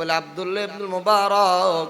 বলে আব্দুল্লাহ ইবনুল মুবারক,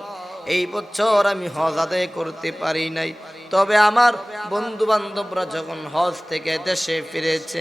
এই বছর আমি হজ আদায় করতে পারি নাই। তবে আমার বন্ধু বান্ধবরা যখন হজ থেকে দেশে ফিরেছে,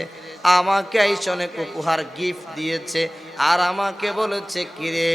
আমাকে আইসে অনেক উপহার গিফট দিয়েছে আর আমাকে বলেছে, কিরে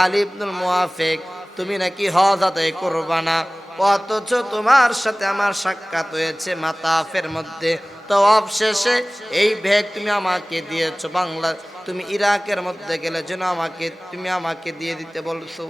আলী ইবনুল মুআফিক তুমি নাকি হজ আদায় করবা না? অথচ তোমার সাথে আমার সাক্ষাৎ হয়েছে মাতাফের মধ্যে। তো অবশেষে এই ব্যাগ তুমি আমাকে দিয়েছ বাংলা তুমি ইরাকের মধ্যে গেলে যেন আমাকে তুমি আমাকে দিয়ে দিতে বলছো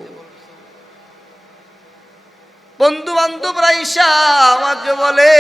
বন্ধু বান্ধবরা ঈশা আমাকে বলে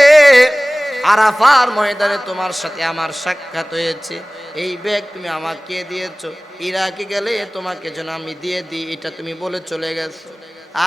আরাফার ময়দানে তোমার সাথে আমার সাক্ষাৎ হয়েছে এই ব্যাগ তুমি আমাকে দিয়েছো ইরাকে গেলে তোমাকে যেন আমি দিয়ে দিই এটা তুমি বলে চলে গেছো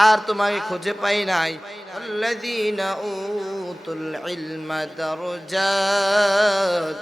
আর তোমাকে খুঁজে পাই নাই الذين أوتوا العلم درجات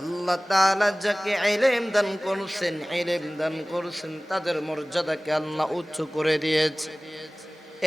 আল্লাহ তাআলা যাকে ইলম দান করছেন, ইলম দান করছেন, তাদের মর্যাদাকে আল্লাহ উচ্চ করে দিয়েছে।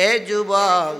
এ যুবক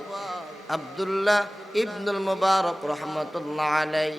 আব্দুল্লাহ ইবনুল মুবারক রহমতুল্লাহ আলাই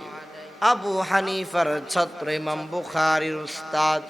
আবু হানিফার ছাত্র ইমাম বুখারীর উস্তাদ,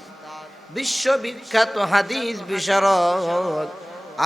বিশ্ববিখ্যাত হাদিস বিশারদ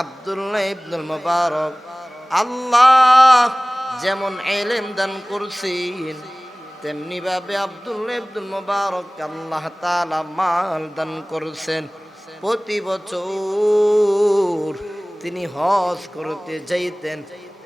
আব্দুল্লাহ ইবনুল মুবারক, আল্লাহ যেমন এলেম দান করছেন তেমনি ভাবে আব্দুল ইবনুল মুবারক আল্লাহ তাআলা মাল দান করছেন। প্রতি বছর তিনি হজ করতে যাইতেন,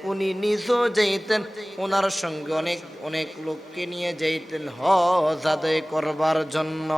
উনি নিজেও যাইতেন ওনার সঙ্গে অনেক অনেক লোককে নিয়ে যাইতেন হজ আদায় করবার জন্য।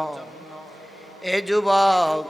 এ যুবক,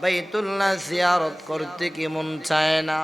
বাইতুল্লাহ জিয়ারত করতে কি মন চায় না?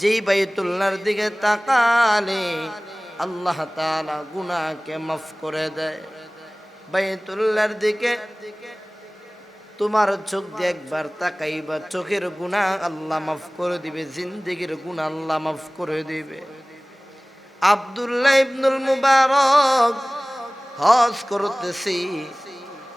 যেই বাইতুল্লাহর দিকে তাকালে আল্লাহ তাআলা গুনাহকে মাফ করে দেয়। দিকে তোমার চোখ দিয়ে একবার তাকাইবা, চোখের গুনাহ আল্লাহ মাফ করে দিবে, জিন্দেগির গুনাহ আল্লাহ মাফ করে দিবে। আব্দুল্লাহ ইবনুল মুবারক হজ করতেছি,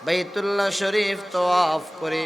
বাইতুল্লাহ শরীফ তোয়াফ করে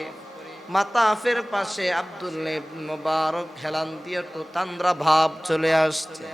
মাতাফের পাশে আব্দুল্লাহ মুবারক হেলান দিয়ে তো তান্দ্রা ভাব চলে আসছে।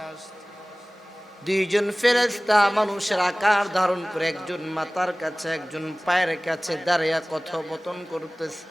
দুইজন ফেরেস্তা মানুষের আকার ধারণ করে একজন মাতার কাছে, একজন পায়ের কাছে দাঁড়িয়ে কথোপকথন করতেছে।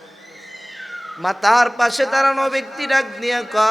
মাতার পাশে দাঁড়ানো ব্যক্তি ডাক দিয়ে কয়,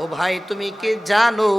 ও ভাই, তুমি কি জানো,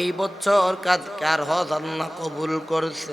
এই বছর কাজ কার হজ কবুল করছে?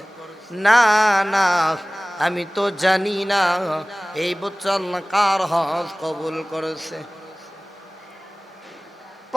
না না, আমি তো জানি না, এই বছর কার হজ কবুল করেছে?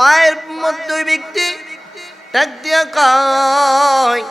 পায়ের মধ্যে ব্যক্তি ডাক দিয়া কয়,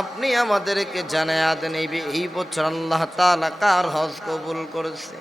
আপনি আমাদেরকে জানায় দেন এই বছর আল্লাহ তাআলা কার হজ কবুল করেছে?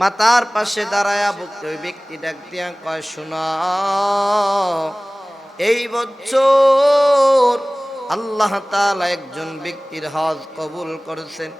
মাতার পাশে দাঁড়ায়া ওই ব্যক্তি ডাক দিয়া কয়, শোনা, এই বছর আল্লাহ তাআলা একজন ব্যক্তির হজ কবুল করেছেন।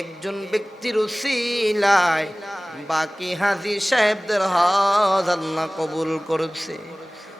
একজন ব্যক্তির উসিলায় বাকি হাজি সাহেবদের হজ আল্লাহ কবুল করেছে।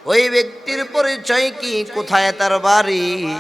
ওই ব্যক্তির পরিচয় কি? কোথায় তার বাড়ি?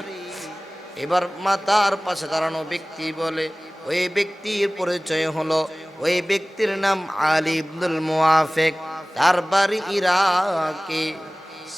এবার মাতার পাশে দাঁড়ানো ব্যক্তি বলে, ওই ব্যক্তির পরিচয় হলো ওই ব্যক্তির নাম আলী ইবনুল মুআফিক। তার বাড়ি ইরাকে।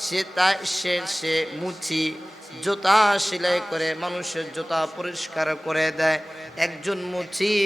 সে তা সে সে মুচি, জুতা সেলাই করে মানুষের জুতা পরিষ্কার করে দেয়। একজন মুচি।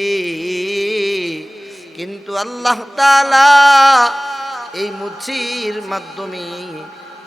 কিন্তু আল্লাহ তাআলা এই মুচির মাধ্যমে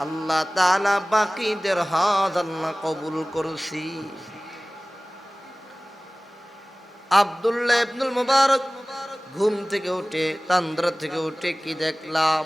আল্লাহ তালা বাকিদের হাত আল্লাহ কবুল করছি। আবদুল্লাহ ইবনুল মুবারক ঘুম থেকে উঠে, তান্দ্রা থেকে উঠে কি দেখলাম?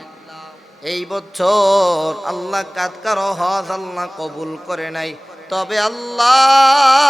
এই বছর আল্লাহ কাতকার হজ আল্লাহ কবুল করে নাই, তবে আল্লাহ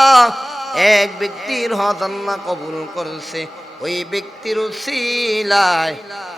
এক ব্যক্তির হজ আল্লাহ কবুল করেছে, ওই ব্যক্তির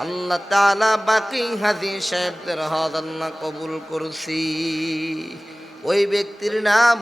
আল্লাহ তাআলা বাকি হাজি সাহেবদের হজ আল্লাহ কবুল করছি। ওই ব্যক্তির নাম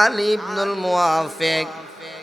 আলী ইবনুল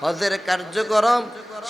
হজের কার্যক্রম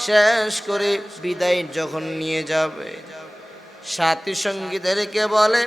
শেষ করে বিদায় যখন নিয়ে যাবে। সাথী সঙ্গীদেরকে বলে,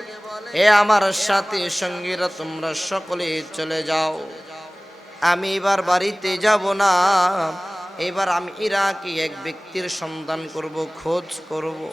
হে আমার সাথী সঙ্গীরা, তোমরা সকলে চলে যাও। আমি এবার বাড়িতে যাব না। এবার আমি ইরাকি এক ব্যক্তির সন্ধান করব, খোঁজ করব।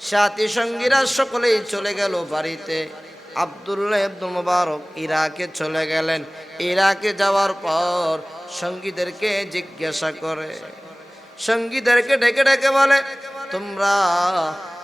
সাথী সঙ্গীরা সকলেই চলে গেল বাড়িতে। আবদুল্লাহ আব্দুল মুবারক ইরাকে চলে গেলেন। ইরাকে যাওয়ার পর সঙ্গীদেরকে জিজ্ঞাসা করে। সঙ্গীদেরকে ডেকে ডেকে বলে, তোমরা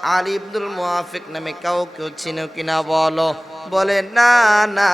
আলী ইবনুল মুআফিক নামে কাউকে চিনো কিনা বলো? বলে, না না।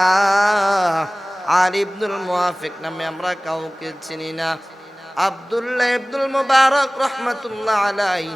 আলী ইবনুল মুআফিক নামে আমরা কাউকে চিনি না। আব্দুল্লাহ ইবনুল মুবারক রহমাতুল্লাহ আলাই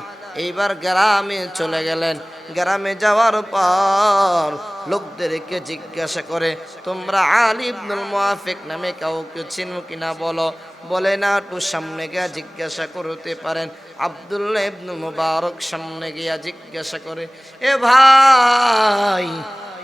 এইবার গ্রামে চলে গেলেন। গ্রামে যাওয়ার পর লোকদেরকে জিজ্ঞাসা করে, তোমরা আলী ইবনুল মুআফিক নামে কাউকে চিনো কিনা বলো? বলে, না, একটু সামনে গিয়া জিজ্ঞাসা করতে পারেন। আব্দুল্লাহ ইবনুল মুবারক সামনে গিয়া জিজ্ঞাসা করে, এ ভাই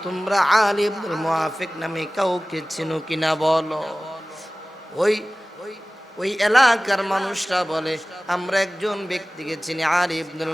তোমরা আলী ইবনুল নামে কাউকে চিনো কিনা বলো। ওই ওই এলাকার মানুষরা বলে, আমরা একজন ব্যক্তিকে চিনি আর ইবনুল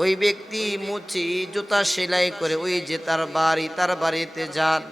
ওই ব্যক্তি মুচি জুতা সেলাই করে ওই যে তার বাড়ি, তার বাড়িতে যান।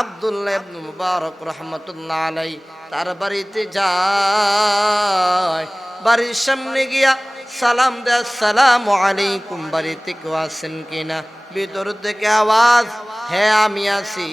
আব্দুল্লাহ ইবনে মুবারক রহমতুল্লাহ আলাই তার বাড়িতে যায়। বাড়ির সামনে গিয়া সালাম দেয়, সালাম আলাইকুম, বাড়িতে কেউ আছেন কিনা? ভিতর থেকে আওয়াজ হ্যাঁ আমি আছি।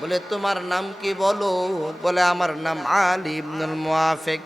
বলে, তোমার নাম কি বলো? বলে, আমার নাম আলী ইবনুল মুআফিক।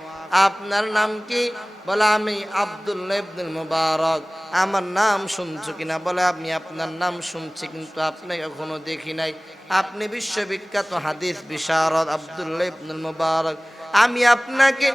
আপনার নাম কি? বলে, আমি আব্দুল্লাহ ইবনুল মুবারক। আমার নাম শুনছো কিনা বলে, আমি আপনার নাম শুনছি, কিন্তু আপনি কখনো দেখি নাই। আপনি বিশ্ববিখ্যাত হাদিস বিশারদ আব্দুল্লাহ ইবনুল মুবারক। আমি আপনাকে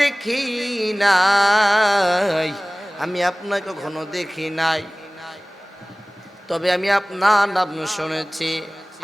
দেখি নাই। আমি আপনাকে কখনো দেখি নাই। তবে আমি আপনার নাম শুনেছি।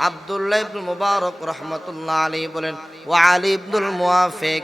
আব্দুল্লাহ ইবনুল মুবারক রহমতুল্লাহ আলী বলেন, ও আলী ইবনুল মুআফিক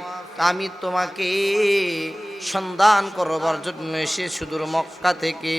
আমি তোমাকে সন্ধান করবার জন্য এসে সুদূর মক্কা থেকে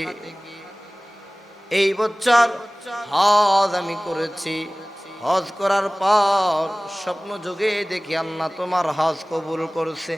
এই বছর হজ আমি করেছি। হজ করার পর স্বপ্ন যোগে দেখি আল্লাহ তোমার হজ কবুল করছে।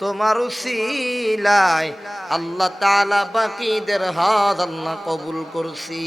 তোমার উসিলায় আল্লাহ তাআলা বাকিদের হজ আল্লাহ কবুল করছি।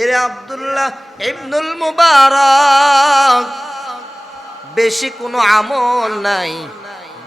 এরে আব্দুল্লাহ ইবনুল মুবারক, বেশি কোনো আমল নাই,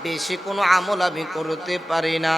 বেশি কোনো আমল আমি করতে পারি না,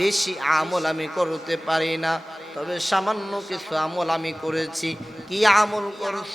বেশি আমল আমি করতে পারি না, তবে সামান্য কিছু আমল আমি করেছি। কি আমল করছ?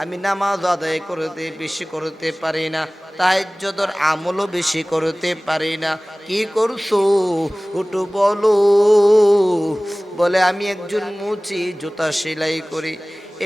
আমি নামাজ আদায় করতে বেশি করতে পারি না তাই যদর আমলও বেশি করতে পারি না। কি করছ? উঠু বলো। বলে আমি একজন মুচি জুতা সেলাই করি।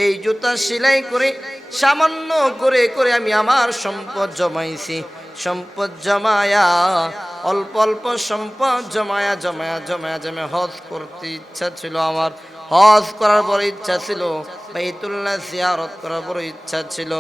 এই জুতা সেলাই করে সামান্য করে করে আমি আমার সম্পদ জমাইছি। সম্পদ জমায়া, অল্প অল্প সম্পদ জমায়া জমায়া জমায়া জমা হজ করতে ইচ্ছা ছিল আমার। হজ করার বড় ইচ্ছা ছিল বাইতুল্লাহ জিয়ারত করার বড় ইচ্ছা ছিল।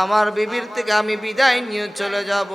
আমার বিবির থেকে আমি বিদায় নিয়ে চলে যাব।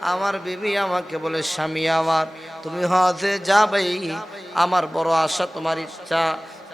আমার বিবি আমাকে বলে, স্বামী আমার, তুমি হজে যাবেই। আমার বড় আশা তোমার ইচ্ছা।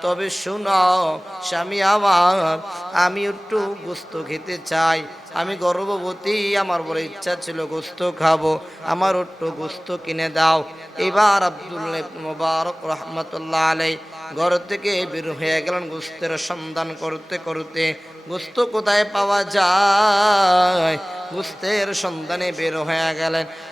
তবে শুনো, স্বামী আমার, আমি একটু গোস্ত খেতে চাই। আমি গর্ভবতী, আমার বড় ইচ্ছা ছিল গোস্ত খাব। আমার একটু গোস্ত কিনে দাও। এবার আব্দুল্লাহ ইবনে মুবারক রহমতুল্লাহ আলাই ঘর থেকে বের হয়ে গেলেন গোস্তের সন্ধান করতে করতে। গোস্ত কোথায় পাওয়া যায়? গোস্তের সন্ধানে বের হয়ে গেলেন।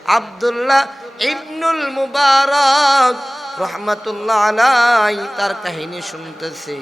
আব্দুল্লাহ ইবনুল মুবারক রহমতুল্লাহ আলাই তার কাহিনী শুনতেছে।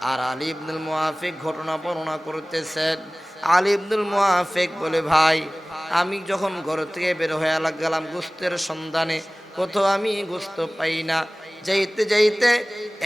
আর আলী ইবনুল মুআফিক ঘটনা বর্ণনা করতেছেন। আলী ইবনুল মুআফিক বলে, ভাই, আমি যখন ঘর থেকে বের হয়ে গেলাম গোস্তের সন্ধানে কোথাও আমি গোস্ত পাই না। যাইতে যাইতে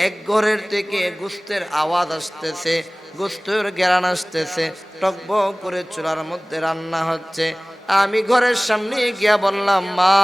এক ঘরের থেকে গোস্তের আওয়াজ আসতেছে, গোস্তের জ্ঞান আসতেছে, টকবক করে চুলার মধ্যে রান্না হচ্ছে। আমি ঘরের সামনে গিয়া বললাম, মা,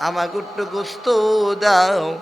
আমাকে একটু গোস্ত দাও।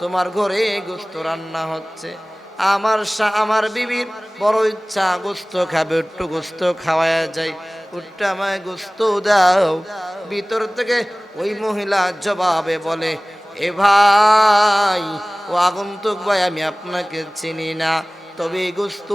তোমার ঘরে গোস্ত রান্না হচ্ছে। আমার আমার বিবির বড় ইচ্ছা, গোস্ত খাবে, একটু গোস্ত খাওয়ায়া যায়। উঠটা আমায় গোস্ত দাও। ভিতর থেকে ওই মহিলা জবাবে বলে এ ভাই, ও আগন্তুক ভাই, আমি আপনাকে চিনি না। তবে গোস্ত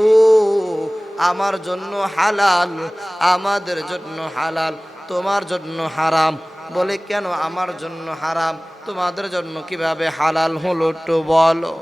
আমার জন্য হালাল, আমাদের জন্য হালাল, তোমার জন্য হারাম। বলে কেন আমার জন্য হারাম? তোমাদের জন্য কীভাবে হালাল হলো একটু বলো।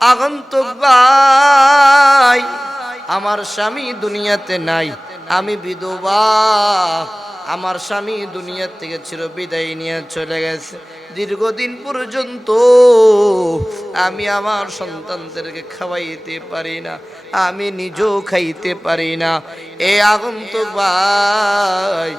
আগন্তুক ভাই, আমার স্বামী দুনিয়াতে নাই, আমি বিধবা। আমার স্বামী দুনিয়ার থেকে চির বিদায় নিয়ে চলে গেছে। দীর্ঘদিন পর্যন্ত আমি আমার সন্তানদেরকে খাওয়াইতে পারি না, আমি নিজেও খাইতে পারি না। এই আগন্তুক ভাই,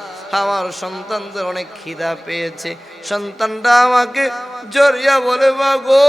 আমার সন্তানদের অনেক খিদা পেয়েছে। সন্তানটা আমাকে জড়িয়া বলে মাগো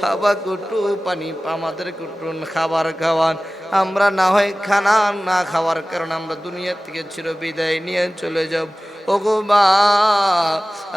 খাবার কুটু, পানি আমাদের কুটুন খাবার খাওয়ান। আমরা না হয় খানা না খাওয়ার কারণে আমরা দুনিয়া থেকে চির বিদায় নিয়ে চলে যাব। ওগো মা,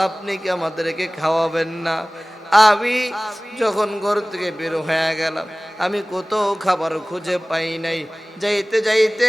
আপনি কি আমাদেরকে খাওয়াবেন না? আমি যখন ঘর থেকে বের হয়ে গেলাম, আমি কোথাও খাবার খুঁজে পাই নাই। যাইতে যাইতে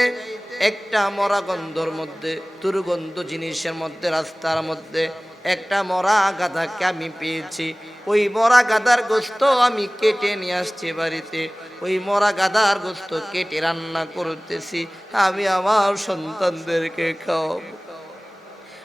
একটা মরা গন্ধর মধ্যে, দুর্গন্ধ জিনিসের মধ্যে, রাস্তার মধ্যে একটা মরা গাধাকে আমি পেয়েছি। ওই মরা গাধার গোস্ত আমি কেটে নিয়ে আসছি বাড়িতে। ওই মরা গাধার গোস্ত কেটে রান্না করতেছি। আমি আমার সন্তানদেরকে খাওয়াবো।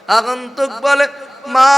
আগন্তুক বলে, মা,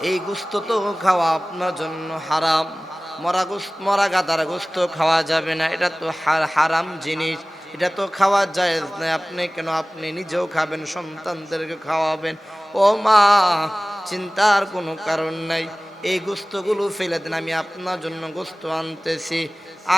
এই গোস্ত তো খাওয়া আপনার জন্য হারাম। মরা গোস্ত, মরা গাদার গোস্ত খাওয়া যাবে না। এটা তো হারাম জিনিস। এটা তো খাওয়া যায় না, আপনি কেন আপনি নিজেও খাবেন, সন্তানদেরকে খাওয়াবেন? ও মা, চিন্তার কোনো কারণ নাই। এই গোস্তগুলো ফেলে দেন, আমি আপনার জন্য গোস্ত আনতেছি।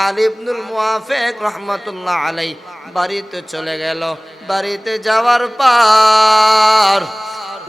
আলিবনুল মুআফিক রহমতুল্লাহ আলাই বাড়িতে চলে গেল। বাড়িতে যাওয়ার পর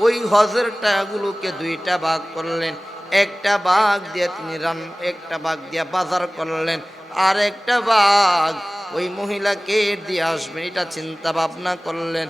ওই হজের টাকাগুলোকে দুইটা ভাগ করলেন। একটা বাঘ দিয়ে তিনি রান, একটা বাঘ দিয়ে বাজার করলেন। আর একটা বাঘ ওই মহিলাকে দিয়ে আসবেন, এটা চিন্তা ভাবনা করলেন।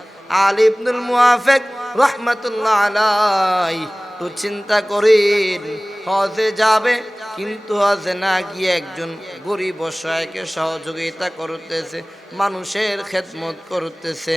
আলিবনুল মুআফিক রহমতুল্লাহ আলাই তো চিন্তা করেন, হজে যাবে, কিন্তু হজে না গিয়ে একজন গরিব অসহায়কে সহযোগিতা করতেছে, মানুষের খেদমত করতেছে।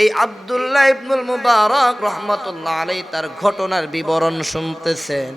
এই আব্দুল্লাহ ইবনুল মুবারক রহমতুল্লাহ আলী তার ঘটনার বিবরণ শুনতেছেন।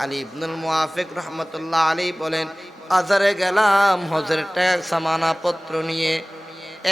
আলী ইবনুল মুআফিক রহমতুল্লাহ আলী বলেন বাজারে গেলাম, হজের ট্যাগ সামানা পত্র নিয়ে।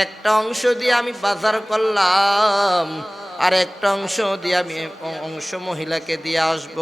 একটা অংশ দিয়ে আমি বাজার করলাম, আর একটা অংশ দিয়ে আমি অংশ মহিলাকে দিয়ে আসব।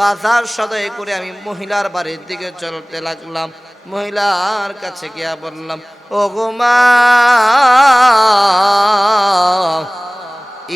বাজার সদয় করে আমি মহিলার বাড়ির দিকে চলতে লাগলাম। মহিলার কাছে গিয়া বললাম ও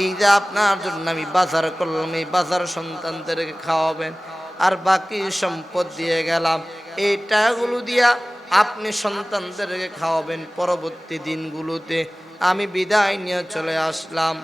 এই যে আপনার জন্য আমি বাজার করলাম, এই বাজার সন্তানদেরকে খাওয়াবেন, আর বাকি সম্পদ দিয়ে গেলাম। এই টাকাগুলো দিয়া আপনি সন্তানদেরকে খাওয়াবেন পরবর্তী দিনগুলোতে। আমি বিদায় নিয়ে চলে আসলাম।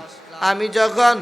আমি যখন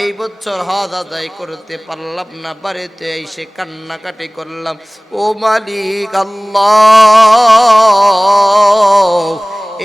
এই বছর হজ আদায় করতে পারলাম না, বাড়িতে এসে কান্নাকাটি করলাম, ও মালিক আল্লাহ,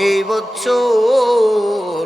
এই বছর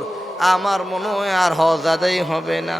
আমার মনে হয় আর হজ আদায় হবে না।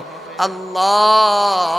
আল্লাহ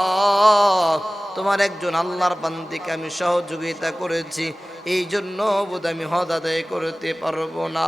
তোমার একজন আল্লাহর বান্দিকে আমি সহযোগিতা করেছি। এই জন্য বোধ আমি হজ আদায় করতে পারব না।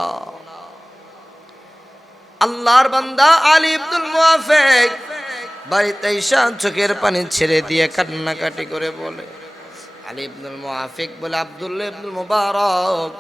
আল্লাহর বান্দা আলী আব্দুল মুআফিক বাড়িতে ঈশা চোখের পানি ছেড়ে দিয়ে কান্নাকাটি করে বলে, আলী ইবনুল মুআফিক বলে আব্দুল্লাহ ইবনুল মুবারক,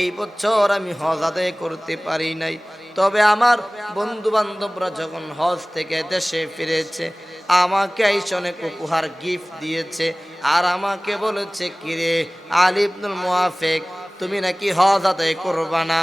এই বছর আমি হজ আদায় করতে পারি নাই। তবে আমার বন্ধু বান্ধবরা যখন হজ থেকে দেশে ফিরেছে আমাকে আইসা অনেক উপহার গিফট দিয়েছে, আর আমাকে বলেছে, কিরে আলী ইবনুল মুআফিক, তুমি নাকি হজ আদায় করবা না?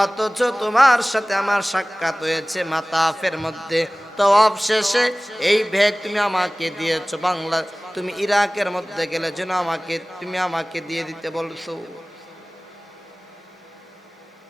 অথচ তোমার সাথে আমার সাক্ষাৎ হয়েছে মাতাফের মধ্যে। তো অবশেষে এই ব্যাগ তুমি আমাকে দিয়েছ, বাংলা, তুমি ইরাকের মধ্যে গেলে যেন আমাকে, তুমি আমাকে দিয়ে দিতে বলছো।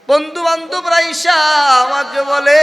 বন্ধু বান্ধবরা ঈশা আমাকে বলে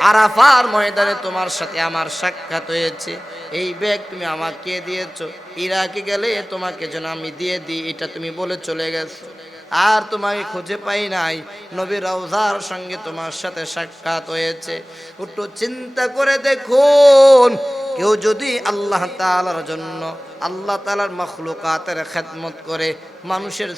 আরাফার ময়দানে তোমার সাথে আমার সাক্ষাৎ হয়েছে। এই ব্যাগ তুমি আমাকে দিয়েছ। ইরাকে গেলে তোমাকে যেন আমি দিয়ে দিই, এটা তুমি বলে চলে গেছো। আর তোমাকে খুঁজে পাই নাই। নবী রওজার সঙ্গে তোমার সাথে সাক্ষাৎ হয়েছে। একটু চিন্তা করে দেখুন, কেউ যদি আল্লাহ তাআলার জন্য, আল্লাহ তাআলার মখলুকাতের খেদমত করে, মানুষের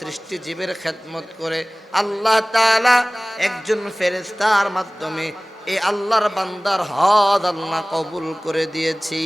সৃষ্টি জীবের খেদমত করে, আল্লাহ তাআলা একজন ফেরেস্তার মাধ্যমে এই আল্লাহর বান্দার হদ আল্লাহ কবুল করে দিয়েছি।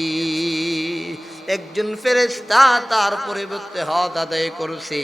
একজন ফেরেস্তা তার পরিবর্তে হদ আদায় করেছি।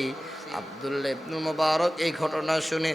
আব্দুল্লাহ ইবনুল মুবারক এই ঘটনা শুনে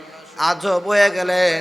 আজও বয়ে গেলেন।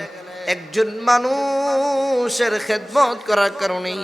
একজন মানুষের খেদমত করার কারণেই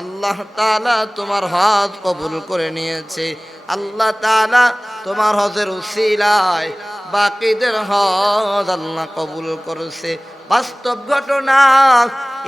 আল্লাহ তাআলা তোমার হজ কবুল করে নিয়েছে। আল্লাহ তাআলা তোমার হজের উসিলায় বাকিদের হজ আল্লাহ কবুল করেছে। বাস্তব ঘটনা।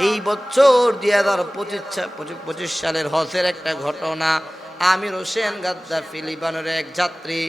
এই বছর দুই হাজার পঁচিশ সালের হজের একটা ঘটনা। আমির হোসেন গাদ্দাফি লিবানের এক যাত্রী।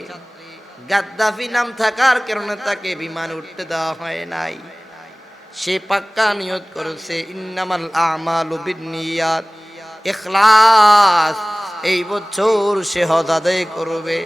গাদ্দাফি নাম থাকার কারণে তাকে বিমানে উঠতে দেওয়া হয় নাই। সে পাক্কা নিয়ত করেছে, ইন্নামাল আমালু বিন্নিয়াত। ইখলাস, এই বছর সে হজ আদায় করবে।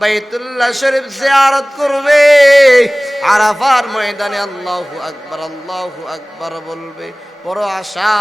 বাইতুল্লাহ শরীফ সে জিয়ারত করবে। আরাফার ময়দানে আল্লাহু আকবার, আল্লাহু আকবর বলবে, বড় আশা,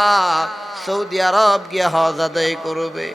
সৌদি আরব গিয়ে হজ আদায় করবে।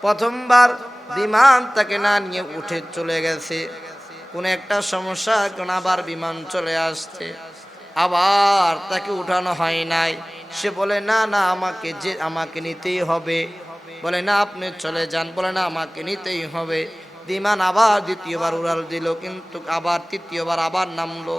প্রথমবার বিমান তাকে না নিয়ে উঠে চলে গেছে। কোন একটা সমস্যা, কোন আবার বিমান চলে আসছে। আবার তাকে উঠানো হয় নাই। সে বলে, না না, আমাকে যে, আমাকে নিতেই হবে। বলে, না, আপনি চলে যান। বলে, না, আমাকে নিতেই হবে। বিমান আবার দ্বিতীয়বার উড়াল দিল, কিন্তু আবার তৃতীয়বার আবার নামলো।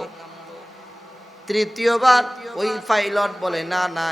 তৃতীয়বার ওই পাইলট বলে, না না,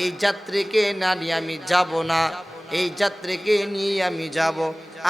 এই যাত্রীকে না নিয়ে আমি যাব না, এই যাত্রীকে নিয়ে আমি যাব।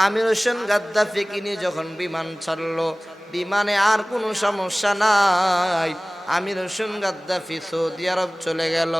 আমির হোসেন গাদ্দাফিকে নিয়ে যখন বিমান ছাড়লো, বিমানে আর কোনো সমস্যা নাই। আমির হোসেন গাদ্দাফি সৌদি আরব চলে গেল,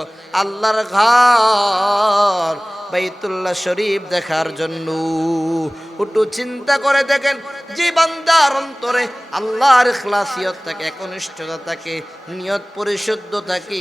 আল্লাহর ঘর। বাইতুল্লাহ শরীফ দেখার জন্য। একটু চিন্তা করে দেখেন, যে বান্দার অন্তরে আল্লাহর ইখলাসিয়ত থাকে, একনিষ্ঠতা থাকে, নিয়ত পরিশুদ্ধ থাকে,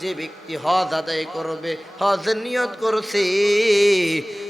যে ব্যক্তি হজ আদায় করবে হজের নিয়ত করছে,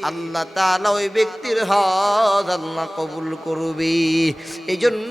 আল্লাহ তাআলা ওই ব্যক্তির হজ আল্লাহ কবুল করবে। এই জন্য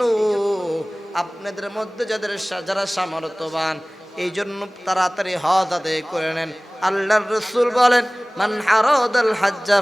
আপনাদের মধ্যে যাদের যারা সামর্থ্যবান এই জন্য তাড়াতাড়ি হজ আদায় করে নেন। আল্লাহর রসুল বলেন হাজ্জা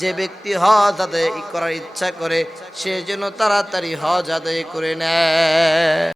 যে ব্যক্তি হজ আদায় করার ইচ্ছা করে, সে যেন তাড়াতাড়ি হজ আদায় করে নেয়।